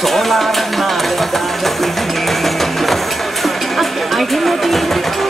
solar nave da Rimini. Ah, I can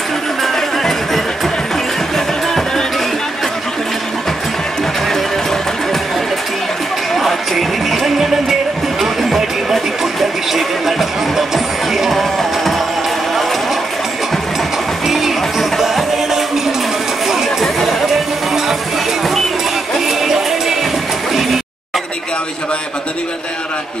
പദ്ധതിക്ക് ആവശ്യമായ പദ്ധതികൾ തയ്യാറാക്കി.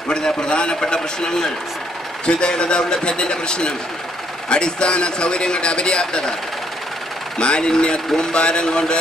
ഇവിടുത്തെ പ്രധാനപ്പെട്ട പ്രശ്നങ്ങൾ ദൗർലഭ്യത്തിന്റെ പ്രശ്നം അടിസ്ഥാന സൗകര്യങ്ങളുടെ അപര്യാപ്തത മാലിന്യ കൂമ്പാരം കൊണ്ട്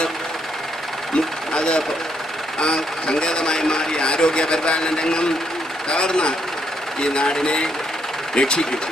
അത് ആ സങ്കേതമായി മാറിയ ആരോഗ്യ പരിപാലന രംഗം തകർന്ന ഈ നാടിനെ രക്ഷിക്കുക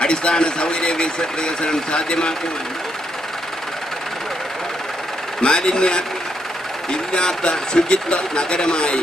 അടിസ്ഥാന സൗകര്യ വികസ- വികസനം സാധ്യമാക്കുവാൻ മാലിന്യ ഇല്ലാത്ത ശുചിത്വ നഗരമായി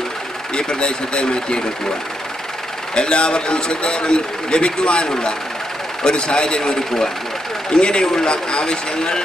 ഈ പ്രദേശത്തെ മാറ്റിയെടുക്കുക എല്ലാവർക്കും ശുദ്ധജലം ലഭിക്കുവാനുള്ള ഒരു സാഹചര്യം ഒരുക്കുക ഇങ്ങനെയുള്ള ആവശ്യങ്ങൾ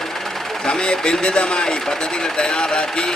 സമയബന്ധിതമായി പദ്ധതികൾ തയ്യാറാക്കി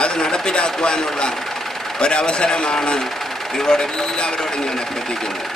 അത് നടപ്പിലാക്കുവാനുള്ള ഒരവസരമാണ് നിങ്ങളോട് എല്ലാവരോടും ഞാൻ അഭ്യർത്ഥിക്കുന്നത്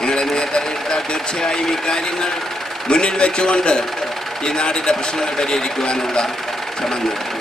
നിങ്ങളെ തെരഞ്ഞെടുത്താൽ തീർച്ചയായും ഈ കാര്യങ്ങൾ മുന്നിൽ വെച്ചുകൊണ്ട് ഈ നാടിന്റെ പ്രശ്നങ്ങൾ പരിഹരിക്കുവാനുള്ള ശ്രമം നടത്തും.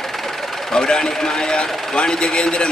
പൗരാണികമായ വാണിജ്യ കേന്ദ്രം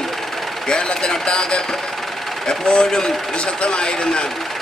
കേരളത്തിനൊട്ടാകെ എപ്പോഴും പ്രശസ്തമായിരുന്ന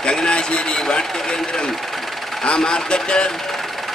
ചങ്ങനാശ്ശേരി വാണിജ്യ കേന്ദ്രം. ആ മാർക്കറ്റ്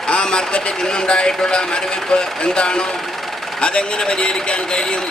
ആ മാർക്കറ്റിൽ നിന്നുണ്ടായിട്ടുള്ള മരവിപ്പ് എന്താണോ അതെങ്ങനെ പരിഹരിക്കാൻ കഴിയും?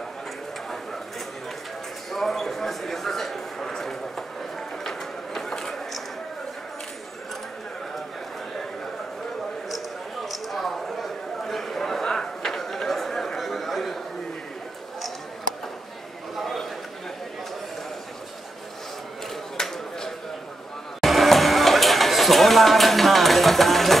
嗦啦哒呐，嘞哒。